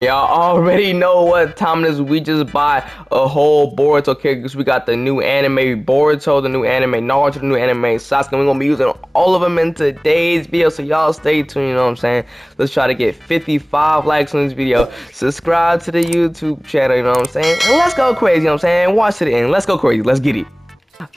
Y'all already know what time it is. We just buy a whole Boruto characters. We got the new anime Boruto, the new anime Naruto, the new anime Sasuke. We're gonna be using all of them in today's video. So y'all stay tuned, you know what I'm saying? Let's try to get 55 likes on this video. Subscribe to the YouTube channel, you know what I'm saying? And let's go crazy, you know what I'm saying? Watch to the end. Let's go crazy. Let's get it.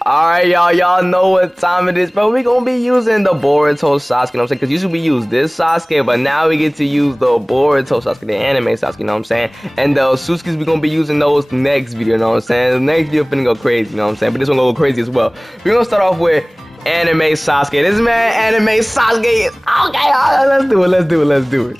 Alright, y'all, y'all know what time it is, bro. We gonna be using the Boruto Sasuke, you know what I'm saying? Because usually we use this Sasuke, but now we get to use the Boruto Sasuke, the anime Sasuke, you know what I'm saying? And the Otsutsukis, we gonna be using those next video, you know what I'm saying? The next video finna go crazy, you know what I'm saying? But this one gonna go crazy as well. We're gonna start off with anime Sasuke. This man, anime Sasuke is okay. Right, let's do it, let's do it, let's do it.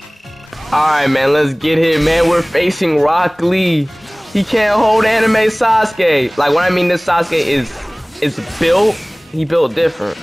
Alright, man, let's get hit, man. We're facing Rock Lee. He can't hold anime Sasuke. Like, what I mean, this Sasuke is is built, he built different.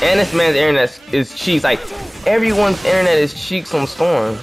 And this man's internet is cheeks. Like, everyone's internet is cheeks on Storm.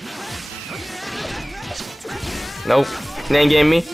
Nope. Ain't getting me.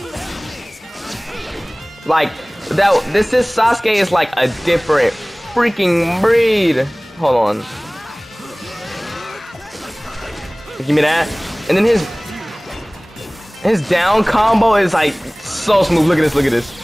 Like, that, this is Sasuke is like a different freaking breed. Hold on. Give me that. And then his, his down combo is like so smooth. Look at this, look at this.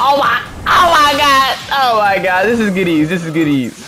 Oh my, oh my god, oh my god, this is good ease, this is good ease.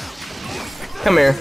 Come here.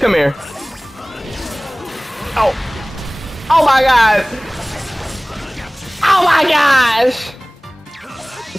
Come here. Oh. Oh my god. Oh my gosh.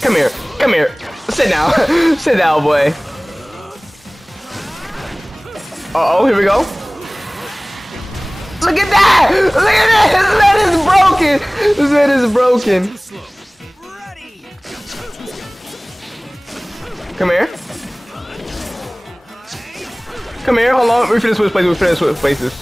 Come here, come here. Sit down, sit down, boy. Uh oh, here we go. Look at that! Look at! This man is broken! This man is broken. Come here. Come here, hold on. We finish switch places, we finish switch places.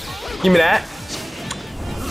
Give me that.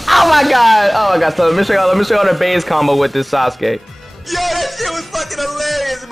Oh my god! Oh my god, so let me show y'all let me show y'all the base combo with this Sasuke. Yo, that shit was fucking hilarious,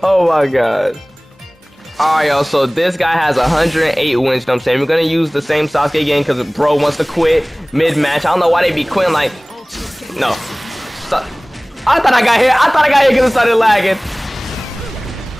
oh my god. Alright, y'all, so this guy has 108 wins, you know what I'm saying? We're gonna use the same Sasuke again because bro wants to quit mid-match. I don't know why they be quitting, like, no. So, I thought I got hit. I thought I got hit because it started lagging.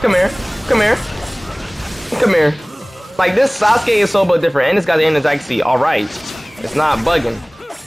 Come here. Come here. Come here. Like, this Sasuke is so but different. And guy's in his XC. Alright. It's not bugging.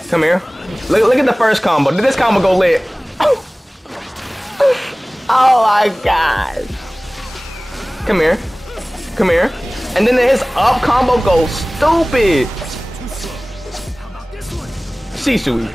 Come here. Look, look at the first combo. Did this combo go lit? oh my god. Come here. Come here. And then his up combo goes stupid. Shisui.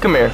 Come here.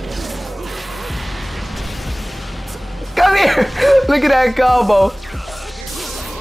Come here. Look at that combo.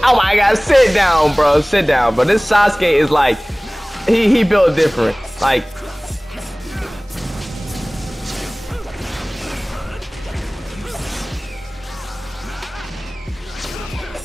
Oh my god, sit down, bro. Sit down, bro. This Sasuke is like, he, he built different. Like,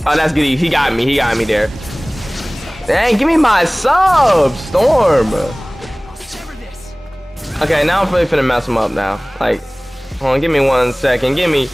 Oh, that's good. He got me. He got me there. Dang, give me my sub, Storm. Okay, now I'm really finna mess him up now. Like, hold on, give me one second. Give me.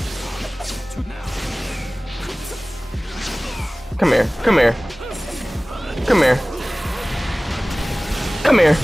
Come here. Come here. Come here. Come here.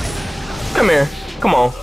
Come here. Come on.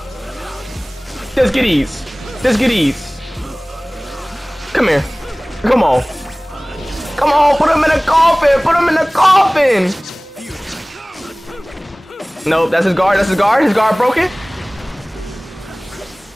Just get ease. Just get ease. Come here. Come on. Come on, put him in a coffin! Put him in a coffin! Nope, that's his guard, that's his guard. His guard broken?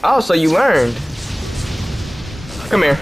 Oh, so you learned. Come here.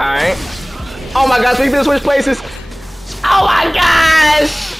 Alright. Oh my gosh, we can switch places. Oh my gosh!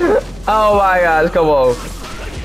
Oh my gosh, come on.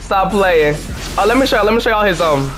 Stop playing. Oh, let me show. Let me show y'all his um,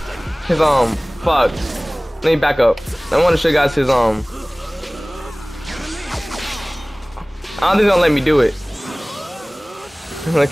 his um. Fuck. Let me back up. I want to show you guys his um. I don't think gonna let me do it. look,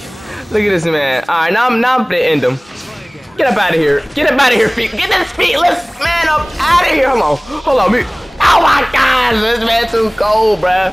look at this man. All right, now I'm now I'm gonna end him. Get up out of here. Get up out of here, feet. Get this feetless man up out of here. Hold on. Hold on. Me. Oh my gosh, this man too cold, bro.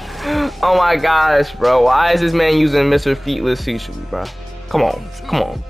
Oh my gosh, bro. Why is this man using Mr. Feetless Shisui, bro? Come on. Come on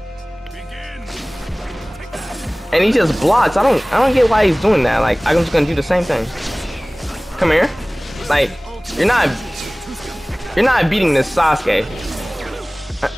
and he just blocks. I don't I don't get why he's doing that. Like I'm just gonna do the same thing. Come here. Like you're not you're not beating this Sasuke. Uh,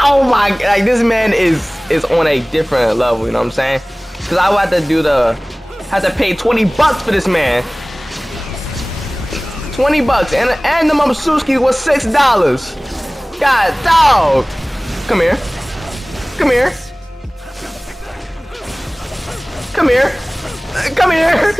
oh my like this man is is on a different level, you know what I'm saying? Cause I would have to do the have to pay 20 bucks for this man. 20 bucks and and the Momoshiki was six dollars. God dog. Come here. Come here. Come here. Come here.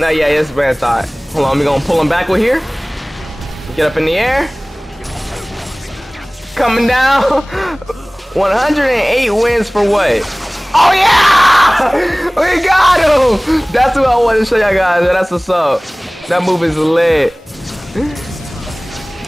Nah, yeah, it's bad thought. Hold on, we gonna pull him back with here. Get up in the air. Coming down. 108 wins for what? Oh yeah! We got him! That's what I wanted to show y'all guys. That's what's up. That move is lit.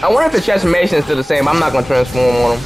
I wonder if the transformation is still the same. I'm not gonna transform on him.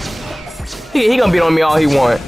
He, he gonna beat on me all he want.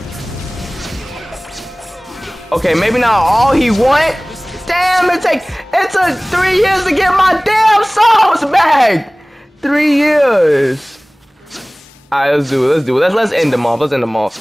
Okay, maybe not all he want. Damn, it take it took three years to get my damn souls back. Three years. Alright, let's do it. Let's do it. Let's let's end them off. Let's end them off.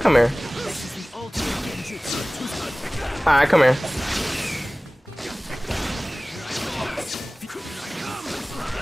Come here. Alright, come here.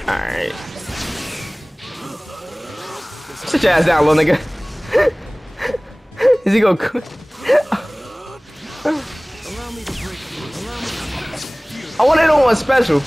Alright. Sit your ass down, little nigga. Is he gonna? I want to on one special.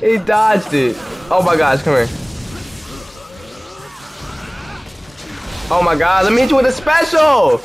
He dodged it. Oh my gosh, come here. Oh my god, let me hit you with a special!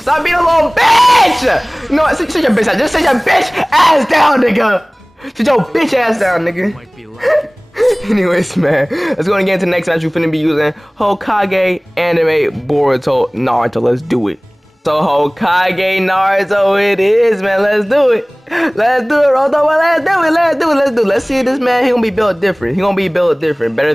Stop being a little bitch! No, sit, sit your bitch ass. Just sit your bitch ass down, nigga! Sit your bitch ass down, nigga. Anyways, man, let's go and get into the next match. We're finna be using Hokage Anime Boruto Naruto. Let's do it. So Hokage Naruto it is, man. Let's do it. Let's do it, Roto. Let's do it. Let's do it. Let's do it. Let's see this man. He gonna be built different. He gonna be built different, better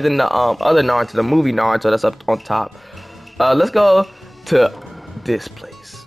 than the um other Naruto, the movie Naruto that's up on top. Uh, let's go to this place.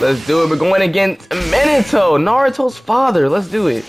Let's do it. We're going against Minato, Naruto's father. Let's do it.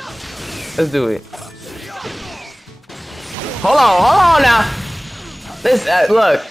Let's do it. Hold on, hold on now. This uh, look.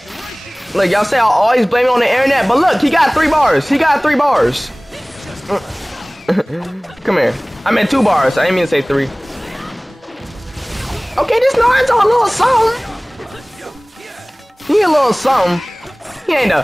Look, y'all say I always blame it on the internet, but look, he got three bars. He got three bars. Come here. I meant two bars. I didn't mean to say three. Okay, this Naruto a little something. He a little something. He ain't a.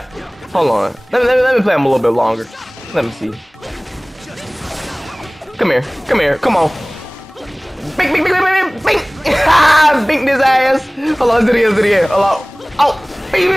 Hold on. Let me, let me, let me play him a little bit longer. Let me see. Come here. Come here. Come on. Bink, bink, bink, bink, bink, bink. Ah, bink this ass. Hold on, sit here, sit here. Hold on. Oh. Bink,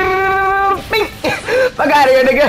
bink. Fuck here, nigga.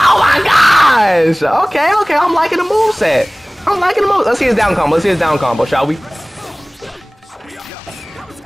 Oh my gosh. Okay, okay. I'm liking the move set. I'm liking the move. Let's see his down combo. Let's see his down combo, shall we?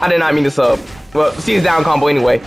I did not mean to sub. Well, see his down combo anyway.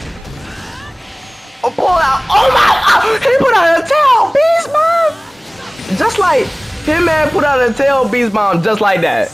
Oh, pull out. Oh my. Oh, he put out a tail beast bomb. Just like him, man, put out a tail beast bomb just like that.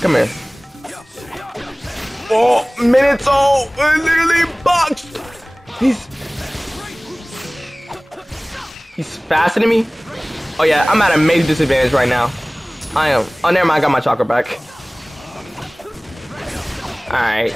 Come here. Oh, Minato literally boxed. He's he's faster than me. Oh yeah, I'm at a major disadvantage right now. I am. Oh, never mind. I got my chakra back. All right.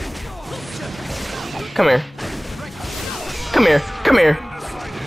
Come here. Come here. Come here.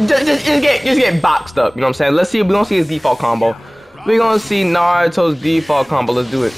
Just, just, just get just get boxed up. You know what I'm saying? Let's see. We gonna see his default combo. We're gonna see Naruto's default combo. Let's do it.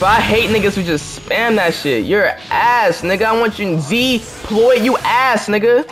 But I hate niggas who just spam that shit. You're ass, nigga. I want you Z ploy you ass, nigga.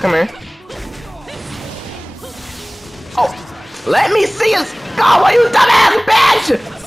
Come here. Oh, let me see his combo, you dumbass bitch!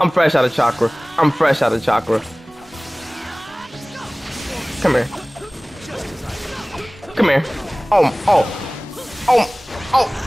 I'm fresh out of chakra. I'm fresh out of chakra. Come here. Come here. Oh, oh, oh, oh.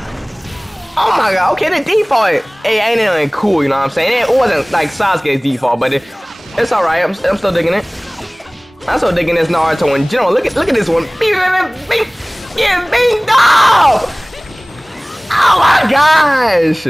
Oh my god, okay, the default it ain't anything cool, you know what I'm saying? It wasn't like Sasuke's default, but it, it's alright, I'm, I'm still digging it. I'm still digging this Naruto in general. Look at look at this one. Yeah, binked up! Oh my gosh!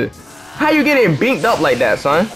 How you getting binked up like that, son?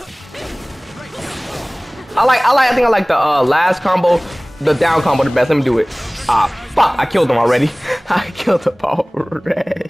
I like I like I think I like the uh, last combo, the down combo the best. Let me do it. Ah, fuck, I killed him already. I killed him already.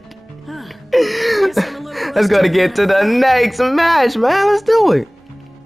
Let's go to get to the next match, man. Let's do it.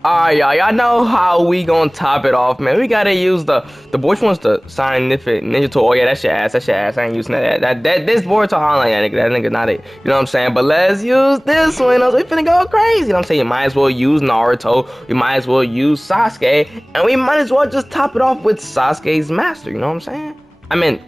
Alright, y'all. Y'all know how we gonna top it off, man. We gotta use the the which one's the scientific ninja tool. Oh yeah, that's your ass. That's your ass. I ain't using that. That that this Boruto online that nigga. That nigga not it. You know what I'm saying? But let's use this one. We finna go crazy. You know what I'm saying? You might as well use Naruto. You might as well use Sasuke, and we might as well just top it off with Sasuke's master. You know what I'm saying? I mean,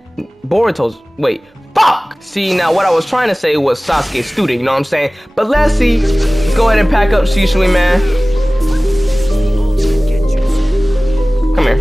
Boruto's. Wait, fuck! See, now what I was trying to say was Sasuke's student, you know what I'm saying? But let's see. Go ahead and pack up Shisui, man. Come here.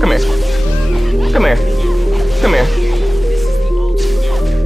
Come here. Come here. Come here.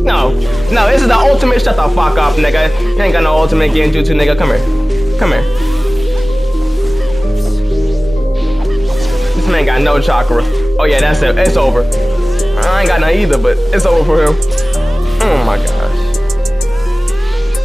No. No, this is the ultimate shut the fuck up, nigga. You ain't got no ultimate genjutsu, nigga. Come here. Come here. This man got no chakra. Oh yeah, that's it. It's over. I ain't got none either, but it's over for him. Oh my gosh.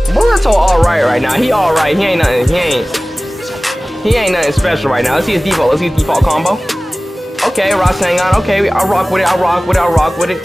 Boruto alright right now. He alright. He ain't nothing. He ain't. He ain't nothing special right now. Let's see his default. Let's see his default combo. Okay, Rasengan. Okay, I'll rock with it. I'll rock with it. I'll rock with it.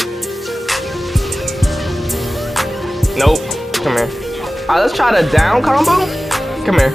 Nope. Come here. Alright, let's try the down combo. Come here.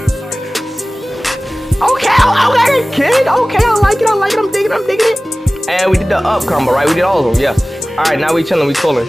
Okay, okay, kid. Okay, I like it. I like it. I'm digging. it. I'm digging it. And we did the up combo, right? We did all of them. Yeah. All right, now we chilling. We cooling.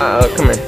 Uh, come here.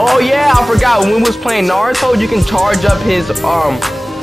Oh yeah, I forgot. When we was playing Naruto, you can charge up his um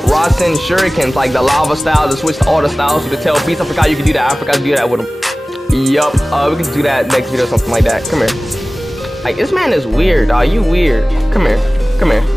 Rasenshurikens, like the lava style, to switch to all the styles with the tail beasts. I forgot you could do that. I forgot to do that with him. Yup. Uh, we can do that next video or something like that. Come here. Like, this man is weird, dog. You weird. Come here. Come here.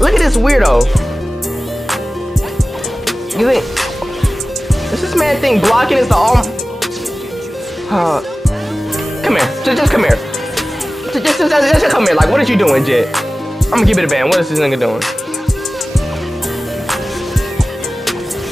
Look at this weirdo. You think... Does this man think blocking is the arm? Uh... Come here. Just, just come here. Just, just, just, just come here. Like, what are you doing, Jet? I'm gonna give it a band. What is this nigga doing?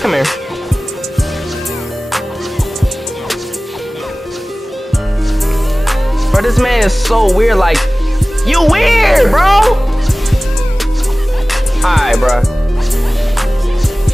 Come here. Bro, this man is so weird. Like, you weird, bro. Alright, bro.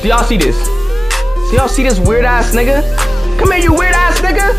Do y'all see this? Do y'all see this weird ass nigga? Come here, you weird ass nigga.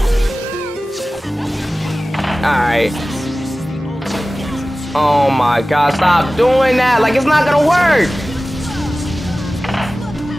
Alright. Oh my god, stop doing that. Like, it's not gonna work.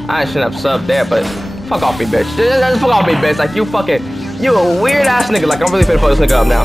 I shouldn't have subbed there, but fuck off me, bitch. Just fuck off me, bitch. Like, you fucking, you a weird ass nigga. Like, I'm really finna fuck this nigga up now.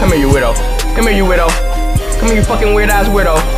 Come here, you weirdo. Come here, you weirdo. Come here, you fucking weird ass weirdo.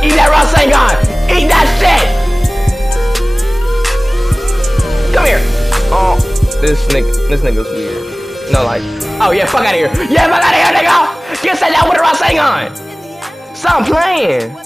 Eat that Rasengan! Eat that shit! Come here. Oh, this nigga, this nigga's weird. No, like, Oh yeah, fuck out of here. Yeah, fuck out of here, nigga. Get set down with the on. Stop playing.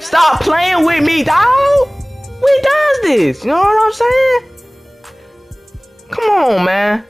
Stop playing with me, dog. We does this. You know what I'm saying? Come on, man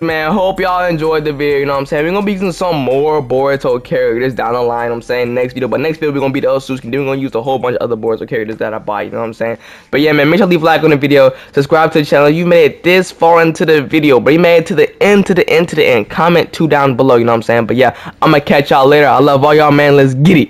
man hope y'all enjoyed the video you know what i'm saying? We're gonna be using some more boruto characters down the line i'm saying next video. But next video we're gonna be the Otsutsuki then we're gonna use a whole bunch of other boruto characters that i buy you know what i'm saying? But yeah man make sure to leave a like on the video subscribe to the channel. You made it this far into the video but you made it to the end to the end to the end. Comment two down below you know what i'm saying? But yeah i'm gonna catch y'all later. I love all y'all man. Let's get it